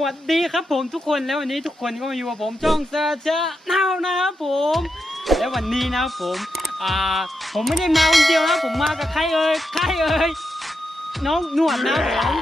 วัสดีครับผมทุกคนแล้ววันนี้ทุกคนก็มาอยู่กับผมจ้องเซอร์เจอร์นาวนะครับผม แล้ววันนี้นะครับผมอ่าผมไม่ได้มาคนเดียวนะผมมากับใครเอ่ยใครเอ่ยน้องหนวดนะครับผม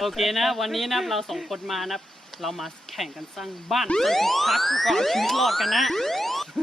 โอเคนะ วันนี้นะเราสองคนมานะเรามาแข่งกันสร้างบ้านสร้างที่พักเพื่อเอาชีวิตรอดกันนะ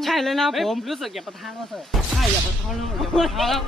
ใช่แล้วนะครับเฮ้ยผมรู้สึกอย่าประทานก็เถอะใช่ อย่าไปท้อแล้วอย่าไปท้อแล้ว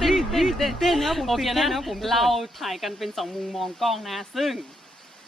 เต้นเต้นเต้นเต้นนะผมโอเคนะผมเราถ่ายกันเป็นสองมุมมองกล้องนะ ซึ่ง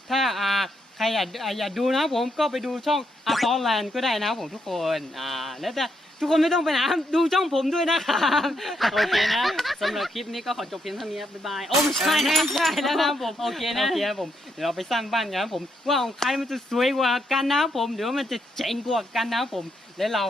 ถ้าอ่าใครอยากอยากดูนะผมก็ไปดูช่องอาซอแลนด์ก็ได้นะผมทุกคนอ่าแล้วแต่ทุกคนไม่ต้องไปไหนดูช่องผมด้วยนะครับโอเคนะสำหรับคลิปนี้ก็ขอจบเพียงเท่านี้ครับบ๊ายบายโอ้ไม่ใช่ใช่นะใช่แล้วนะผมโอเคนะโอเคผมเดี๋ยวเราไปสร้างบ้านกันนะผมว่าของใครมันจะสวยกว่ากันนะผมเดี๋ยวมันจะเจ๋งกว่ากันนะผมแล้วเรา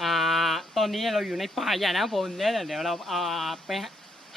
อ่าตอนนี้เราอยู่ในป่าใหญ่นะครับผมแล้วเดี๋ยวเราอ่าไป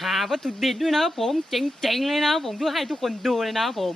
หาวัตถุดิบด้วยนะครับผมเจ๋งๆเลยนะครับผมเพื่อให้ทุกคนดูเลยนะครับผม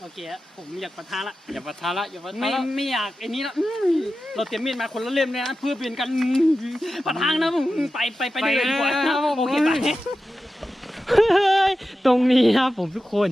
โอเคฮะผมอยากประทานละอย่าปะทะละอย่าปะทะไม่ละไม่อยากไอ้นี้ละอื้อเราเตรียมมีดมาคนละเล่มเลยนะเพื่อเปลี่ยนกันอื้อประทางนะอื้อไปไปไปได้เลยดีกว่าโอเคไป เฮ้ย ตรงนี้นะครับผมทุกคน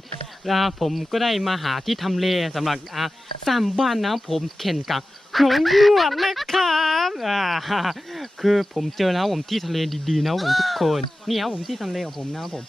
นะผมก็ได้มาหาที่ทำเลสำหรับอ่าสร้างบ้านนะผมเข็นกับหัวหนวดนะครับอ่าคือผมเจอแล้วผมที่ทะเลดีๆนะผมทุกคนนี่ครับผมที่ทำเลของผมนะผม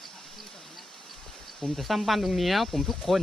ผมจะสร้างบ้านตรงนี้นะผมทุกคน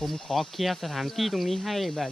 ผมขอเคลียร์สถานที่ตรงนี้ให้แบบ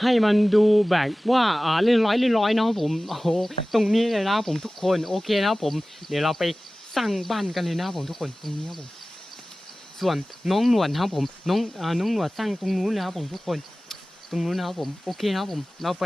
ให้มันดูแบบว่าอ่าเล่นร้อยเล่นร้อยนะผมโอ้ตรงนี้เลยนะผมทุกคนโอเคนะผม เดี๋ยวเราไป สร้างบ้านกันเลยนะครับผมทุกคนตรงนี้ครับผมส่วนน้องหนวดนะครับผมน้องน้องหนวดสร้างตรงนู้นเลยครับผมทุกคน ตรงนู้นนะครับผมโอเคนะครับผม เราไป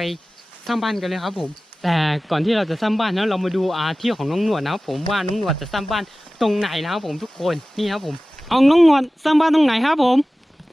สร้างบ้านกันเลยครับผม แต่ก่อนที่เราจะสร้างบ้านนะเรามาดูอาที่ของน้องหนวดนะครับผมว่าน้องหนวดจะสร้างบ้านตรงไหนนะครับผมทุกคนนี่ครับผม เอาน้องหนวดสร้างบ้านตรงไหนครับผม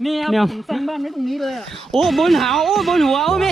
นี่ครับเดี๋ยวผมสร้างบ้านไว้ตรงนี้เลยอะโอ้บนหัวโอ้บนหัวโอ้ไม่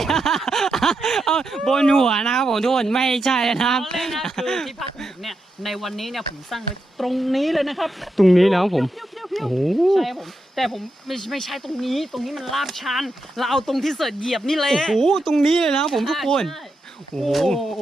เอาบนหัวนะครับผมทุกคนไม่ใช่นะครับตอนแรกนะคือที่พักผมเนี่ยในวันนี้เนี่ยผมสร้างไว้ตรงนี้เลยนะครับตรงนี้แล้วผมเพี้ยวเพี้ยวเพี้ยวโอ้โหใช่ครับผมแต่ผมไม่ไม่ใช่ตรงนี้ ตรงนี้มันลาบชันเราเอาตรงที่เสิร์ชเหยียบนี่แหละโอ้โหตรงนี้เลยนะครับผมทุกคนใช่โอ้โอ้โหโห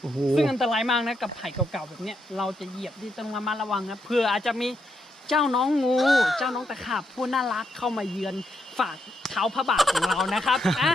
โอ้โหซึ่งอันตรายมากนะกับไผ่เก่าๆแบบเนี้ยเราจะเหยียบที่ต้องระมัดระวังนะเผื่ออาจจะมี เจ้าน้องงู เจ้าน้องตะขาบผู้น่ารักเข้ามาเยือนฝากเท้าพระบาทของเรานะครับอ่า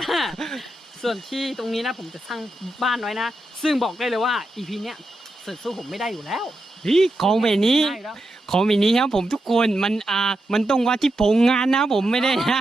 ส่วนที่ตรงนี้นะผมจะสร้างบ้านไว้นะ ซึ่งบอกได้เลยว่าอีพีเนี้ยเสิร์ชสู้ผมไม่ได้อยู่แล้วนี่ของแบบนี้ ได้อยู่แล้ว ของแบบนี้ครับผมทุกคนมันอ่ามันต้องวัดที่ผลงานนะครับผมไม่ได้นะ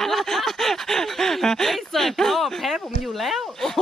ไม่เสิร์ชก็แพ้ผมอยู่แล้วโอ้โห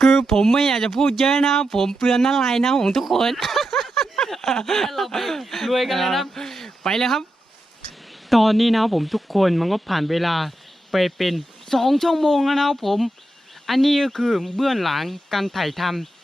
คือผมไม่อยากจะพูดเยอะนะครับผมเปลือนน้ำลายนะครับผมทุกคนงั้นเราไปรวยกันเลยนะไปเลยครับ ตอนนี้นะครับผมทุกคนมันก็ผ่านเวลาไปเป็นสองชั่วโมงแล้วนะครับผม อันนี้ก็คือเบื้องหลังการถ่ายท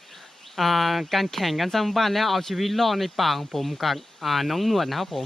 ำอ่าการแข่งกันสร้างบ้านแล้วเอาชีวิตรอดในป่าของผมกับอ่าน้องหนวดนะครับผม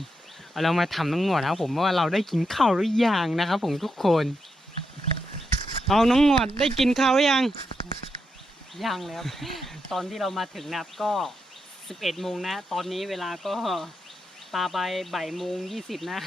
เอาเรามาทำน้องหนวดนะครับผมว่าเราได้กินข้าวหรือยังนะครับผมทุกคน เอาน้องหนวดได้กินข้าวหรือยัง ยังเลยครับ ตอนที่เรามาถึงนะครับก็ 11โมงนะ ตอนนี้เวลาก็ปาไปบ่ายโมงยี่สิบนะ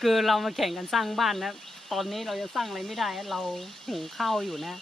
คือเรามาแข่งกันสร้างบ้านนะ ตอนนี้เราจะสร้างอะไรไม่ได้ เราหุงข้าวอยู่นะ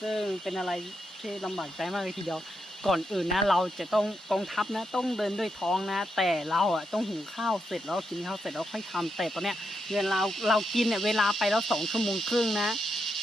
ซึ่งเป็นอะไรที่ลำบากใจมากเลยทีเดียว ก่อนอื่นนะ เราจะต้องกองทัพนะ ต้องเดินด้วยท้องนะ แต่เราอะต้องหุงข้าวเสร็จแล้วกินข้าวเสร็จแล้วค่อยทำแต่ตอนเนี้ยเวลาเรากินเนี่ยเวลาไปแล้วสองชั่วโมงครึ่งนะ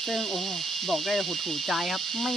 ซึ่งโอ้บอกได้เลยหดหูใจครับ ไม่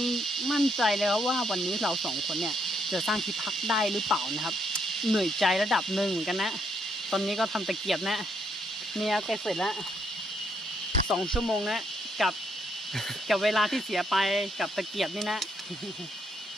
มั่นใจเลยครับว่าวันนี้เราสองคนเนี่ย จะสร้างที่พักได้หรือเปล่านะครับ เหนื่อยใจระดับหนึ่งเหมือนกันนะ ตอนนี้ก็ทำตะเกียบนะเนี่ยใกล้เสร็จแล้วสองชั่วโมงนะกับกับเวลาที่เสียไปกับตะเกียบนี่นะ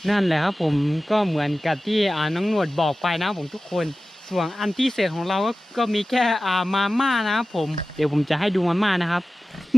นั่นแหละครับผมก็เหมือนกับที่อ่าน้องหนวดบอกไปนะครับผมทุกคนส่วนอันที่เศษของเราก็ก็มีแค่อ่ามาม่านะครับผม เดี๋ยวผมจะให้ดูมาม่านะครับ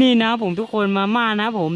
นี่นะผมทุกคนมาม่านะผม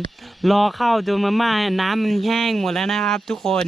รอเข้าจนมาม่าน้ำมันแห้งหมดแล้วนะครับ ทุกคน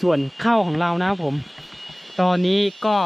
ส่วนข้าวของเรานะผม ตอนนี้ก็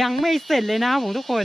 ยังไม่เสร็จเลยนะผมทุกคน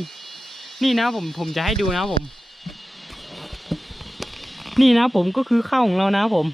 นี่นะผมผมจะให้ดูนะผม นี่นะผมก็คือข้าวของเรานะผม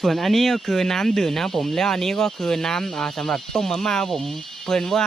ส่วนอันนี้ก็คือน้ำดื่มนะผม แล้วอันนี้ก็คือน้ำอ่าสำหรับต้มมาม่าผม เพิ่นว่า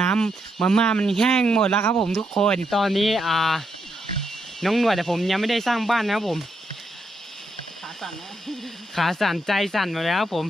น้ำมาม่ามันแห้งหมดแล้วครับผมทุกคนตอนนี้อ่า น้องหนวดแต่ผมยังไม่ได้สร้างบ้านนะครับผม ขาสั่นนะขาสั่นใจสั่นหมดแล้วครับผม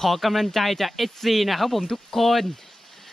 ขอกำลังใจจาก SC นะครับผมทุกคน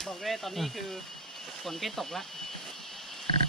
บอกเลยตอนนี้คือฝนใกล้ตกแล้ว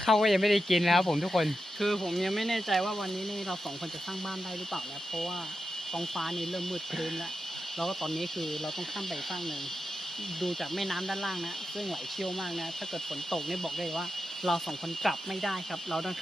ข้าวก็ยังไม่ได้กินแล้วผมทุกคน คือผมยังไม่แน่ใจว่าวันนี้นี่เราสองคนจะสร้างบ้านได้หรือเปล่านะเพราะว่าท้องฟ้านี่เริ่มมืดครึ้มแล้วแล้วก็ตอนนี้คือเราต้องข้ามไปอีกฝั่งหนึ่งดูจากแม่น้ำด้านล่างนะซึ่งไหลเชี่ยวมากนะ ถ้าเกิดฝนตกนี่บอกได้เลยว่า เราสองคนกลับไม่ได้ครับ เราต้อง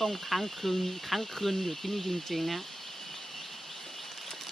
ต้องค้างคืนค้างคืนอยู่ที่นี่จริงๆนะ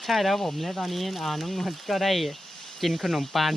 ใช่แล้วผมและตอนนี้อ่าน้องนวลก็ได้กินขนมปัง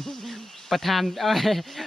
ประทานเอ้ย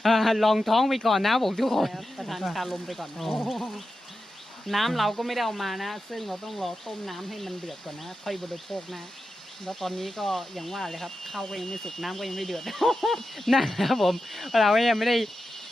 อ่าลองท้องไปก่อนนะผมทุกคนแล้วประทานคารมไปก่อนนะโอ้น้ำเราก็ไม่ได้เอามานะ ซึ่งเราต้องรอต้มน้ำให้มันเดือดก่อนนะ ค่อยบริโภคนะ แล้วตอนนี้ก็อย่างว่าเลยครับข้าวก็ยังไม่สุกน้ำก็ยังไม่เดือดนั่นนะครับผมเราก็ยังไม่ได้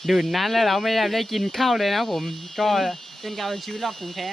ดื่มน้ำแล้วเราไม่ได้ได้กินข้าวเลยนะครับผม ก็ เป็นการเอาชีวิตรอดของแท้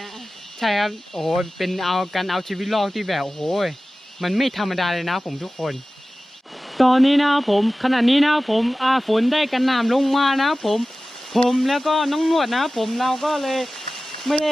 ใช่ครับ โอ้โห เป็นเอาการเอาชีวิตรอดที่แบบโอ้โห มันไม่ธรรมดาเลยนะผมทุกคน ตอนนี้นะครับผมขณะนี้นะครับผมอาฝนได้กระหน่ำลงมานะครับผม ผมแล้วก็น้องหนวดนะครับผมเราก็เลยไม่ได้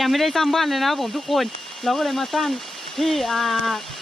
ยังไม่ได้สร้างบ้านเลยนะครับผมทุกคน เราก็เลยมาสร้างที่อ่า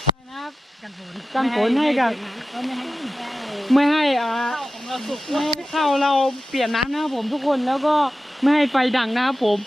อะไรนะครับกันฝนกันฝนให้กับเราไม่ให้ไม่ให้ไม่ให้อ่าข้าวของเราสุกไม่ให้ข้าวเราเปลี่ยนน้ำนะครับผมทุกคนแล้วก็ ไม่ให้ไฟดังนะครับผม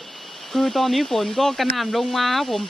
คือตอนนี้ฝนก็กระหน่ำลงมาครับผม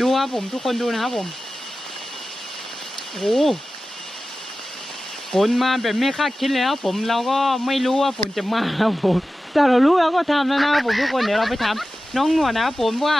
ดูครับผมทุกคนดูนะครับผม โอ้ฝนมาแบบไม่คาดคิดเลยครับผมเราก็ไม่รู้ว่าฝนจะมาครับผม แต่เรารู้เราก็ทำแล้วนะครับผมทุกคนเดี๋ยวเราไปถามน้องหนวดนะครับผมว่า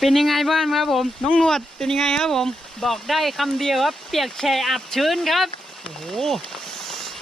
เป็นยังไงบ้างครับผม น้องหนวดเป็นยังไงครับผม บอกได้คำเดียวว่าเปียกแฉะอับชื้นครับ โอ้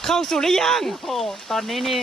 เข้าสู่หรือยัง โอ้โหตอนนี้นี่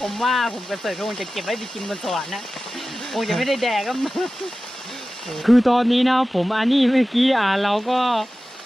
ผมว่าผมกับเสิร์ฟก็คงจะเก็บไว้ไปกินบนสวรรค์นะคงจะไม่ได้แดกก็ คือตอนนี้นะครับผมอันนี้เมื่อกี้อ่าเราก็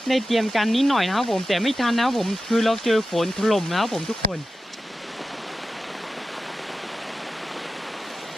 ได้เตรียมกันนิดหน่อยนะครับผมแต่ไม่ทันนะครับผมคือเราเจอฝนถล่มนะครับผมทุกคน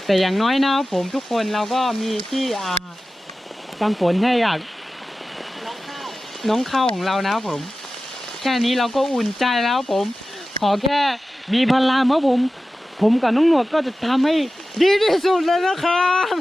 แต่อย่างน้อยนะครับผมทุกคนเราก็มีที่อ่ากันฝนให้กับน้องข้าวน้องข้าวของเรานะครับผม แค่นี้เราก็อุ่นใจแล้วครับผม ขอแค่มีพลังครับผม ผมกับน้องหนวดก็จะทำให้ดีที่สุดเลยนะครับ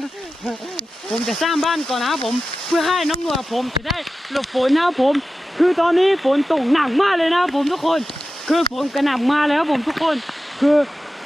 ผมจะสร้างบ้านก่อนนะครับผม เพื่อให้น้องหนวดผมจะได้หลบฝนนะครับผม คือตอนนี้ฝนตกหนักมากเลยนะครับผมทุกคน คือฝนกระหน่ำมาแล้วครับผมทุกคน คือ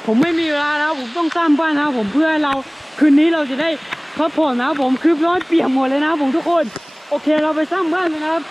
ผมไม่มีเวลาแล้วผมต้องสร้างบ้านนะครับผมเพื่อให้เราคืนนี้เราจะได้พักผ่อนนะครับผมคือร้อนเปียกหมดเลยนะครับผมทุกคน โอเคเราไปสร้างบ้านกันนะครับ